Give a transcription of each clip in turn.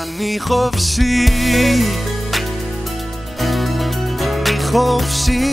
ανίχωση, ψή.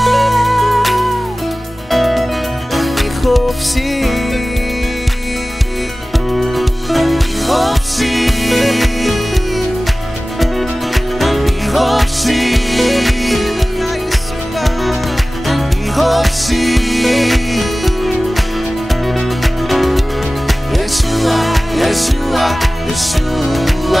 ישוע, ישוע,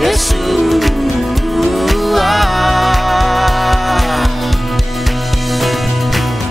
ישוע.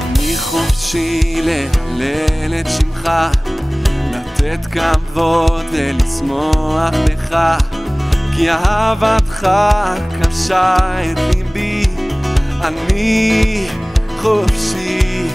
אני חופשי להלל את שמך, לתת כבוד ולשמוח בך, כי אהבתך כבשה את ליבי, אני חופשי.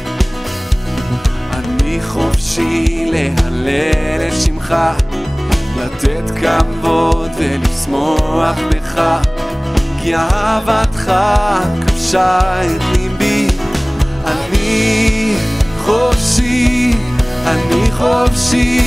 אני חופשי להלל שמך, לתת כבוד ולשמוח בך, כי אהבתך כבשה את ליבי. אני חופשי, אני חופשי,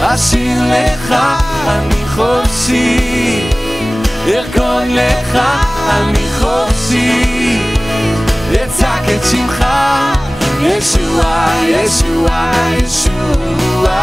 אשיר לך, אני חופשי, ארכון לך, אני חופשי, Yeshua, Yeshua, Yeshua,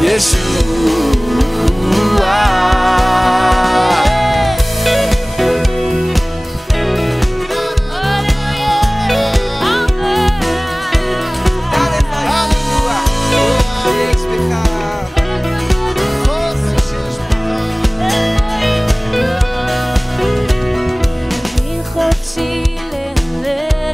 Yeshua.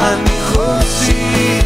אני חופשי,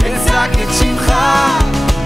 אצעק את שמך,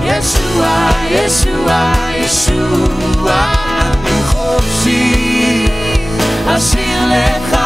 ישוע, ישוע, ישוע, אני חופשי, אשיר לך,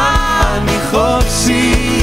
אני חופשי,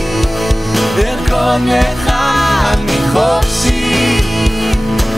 ארכון לך, אני חופשי,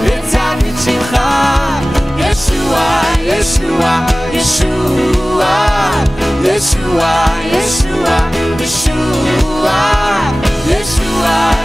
אצעק את שמך, ישוע, ישוע, ישוע, ישוע, ישוע, ישוע,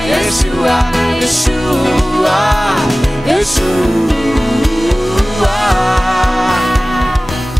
ישוע, ישוע, ישוע.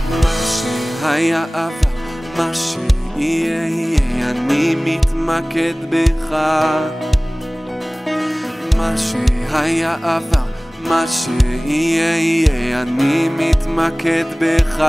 מה שהיה עבר, מה שיהיה יהיה, אני מתמקד בך. מה שהיה עבר, מה שיהיה יהיה, אני מתמקד בך.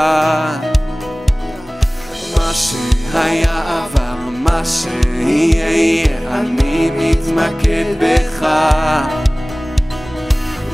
מה שהיה עבר, מה שיהיה יהיה, אני מתמקד בך.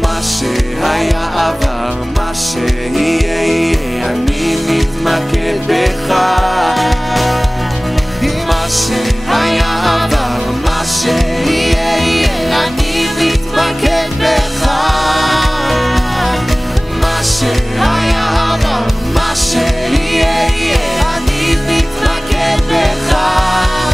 מה שהיה עבר, מה שיהיה יהיה, אני מתמקד בך.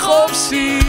חופשי,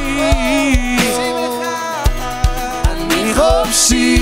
אני חופשי.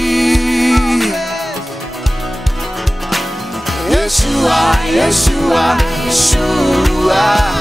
ישועה, ישועה, ישועה.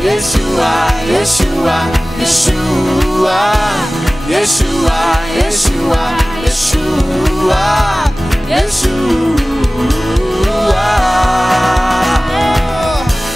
Yeshua, Yeshua, Yeshua, Yeshua, Yeshua, Yeshua, Yeshua.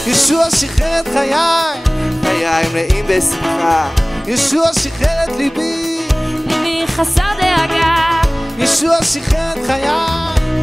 ישוע שחרר את חייו מלאים בשמחה. ישוע שחרר את ליבי. מחסר דאגה. ישוע שחרר את חיי.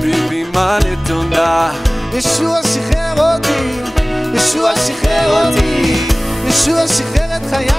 ליבי מלא תודה. ישוע שחרר אותי. ישוע שחרר אותי. ישוע שחרר את חיי.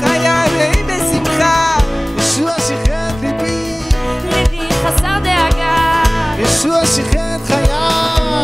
חיי מלאים בשמחה. ישוע שחרר את ליבי. ליבי חסר דאגה. ישוע שחרר את חיי.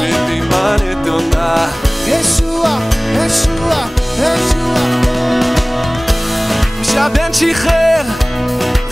ליבי מלא תודה. ישוע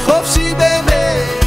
חופשי באמת.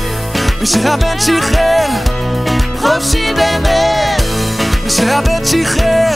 ושהבן שחרר חופשי באמת. ושהבן שחרר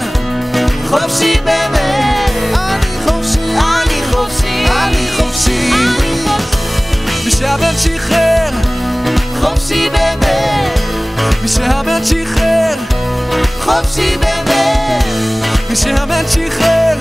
חופשי באמת. אני חופשי אני חופשי, אני חופשי. ושהבן שחרר חופשי באמת, ושהבן שחרר חופשי באמת, ושהבן שחרר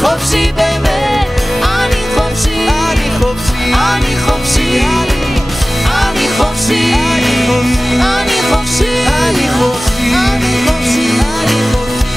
חופשי באמת, חופשי, אני חופשי. אני חופשי, אני חופשי, אני חופשי, אני חופשי. אני חופשי,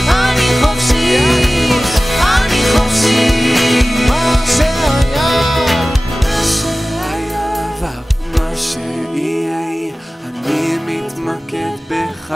אני חופשי, אני חופשי, מה שהיה. מה שהיה. ומה שיהיה אני מתמקד בך.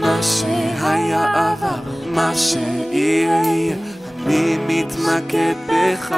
מה שהיה עבר מה שיהיה אני מתמקד בך